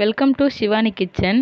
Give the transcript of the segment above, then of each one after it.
Welcome to Shivani kitchen.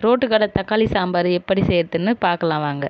Road கடை தக்காளி சாம்பார் எப்படி செய்யறதுன்னு பார்க்கலாம் வாங்க.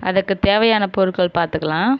அதுக்கு தேவையான பொருட்கள் பார்த்துக்கலாம்.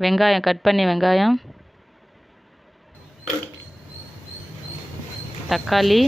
வெங்காயம் கட் பண்ணி வெங்காயம். தக்காளி.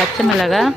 பச்சை மிளகாய்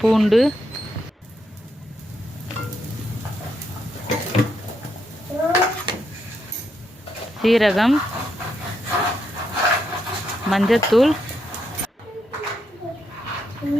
பூண்டு சீரகம் மஞ்சத்தூள்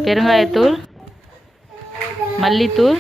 பெருங்காயத்தூள் மல்லித்தூள்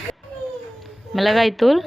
மிளகாய்த்தூள்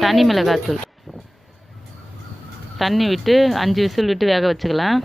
தனி மிளகாய்த்தூள் தண்ணி விட்டு அஞ்சு விசில் விட்டு வேக வச்சுக்கலாம்.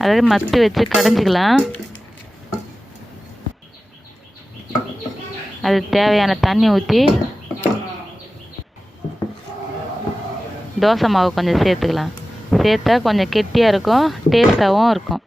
அதாவது மத்து வச்சு கடைஞ்சிக்கலாம். அது தேவையான தண்ணி ஊற்றி தோசை மாவு கொஞ்சம் சேர்த்துக்கலாம். சேர்த்தா கொஞ்சம் கெட்டியாக இருக்கும் டேஸ்ட்டாகவும் இருக்கும்.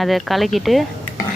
அதை கலக்கிட்டு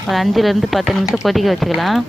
ஒரு அஞ்சுலேருந்து பத்து நிமிஷம் கொதிக்க வச்சுக்கலாம்.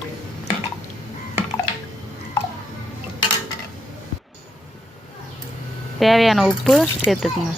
தேவையான உப்பு சேர்த்துக்குங்க.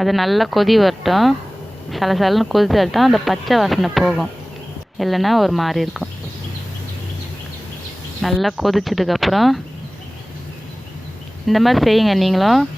அது நல்லா கொதி வரட்டும். சலசலன்னு கொதிச்சால்தான் அந்த பச்சை வாசனை போகும். இல்லைன்னா ஒரு மாதிரி இருக்கும். நல்லா கொதிச்சதுக்கப்புறம் இந்த மாதிரி செய்யுங்க. நீங்களும்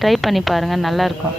ட்ரை பண்ணி பாருங்கள் நல்லாயிருக்கும்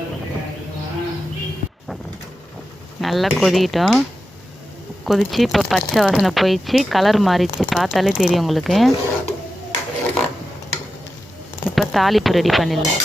நல்லா கொதிக்கிட்டோம் கொதித்து இப்போ பச்சை வாசனை போயிடுச்சு. கலர் மாறிடுச்சு. பார்த்தாலே தெரியும் உங்களுக்கு. தாளிப்பு ரெடி பண்ணிடலாம்.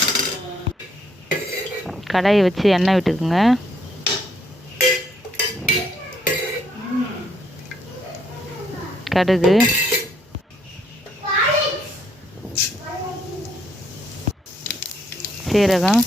கடாயை வச்சு எண்ணெய் விட்டுக்குங்க. கடுகு. சீரகம்.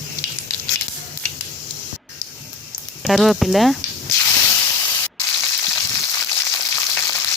கருவேப்பிலை.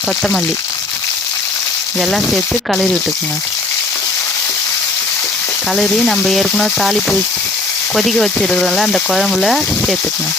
கொத்தமல்லி. இதெல்லாம் சேர்த்து கலரி விட்டுக்குங்க. கலரி நம்ம ஏற்கனவே தாளிப்பு கொதிக்க வச்சுருக்கிறோம்ல அந்த குழம்புல சேர்த்துக்கணும்.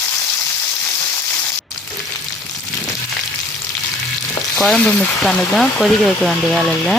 குழம்பு மிக்ஸ் பண்ணதும் கொதிக்க வைக்க வேண்டிய வேலை இல்லை.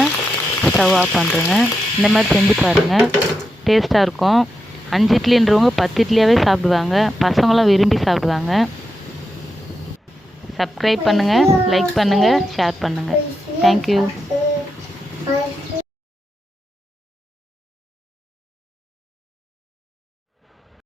ஸ்டவ் ஆஃப் பண்ணுறேங்க இந்த மாதிரி செஞ்சு பாருங்கள் டேஸ்ட்டாக இருக்கும். அஞ்சு இட்லின்றவங்க பத்து இட்லியாகவே சாப்பிடுவாங்க. பசங்களும் விரும்பி சாப்பிடுவாங்க. சப்ஸ்கிரைப் பண்ணுங்கள் லைக் பண்ணுங்கள் ஷேர் பண்ணுங்கள் தேங்க்யூ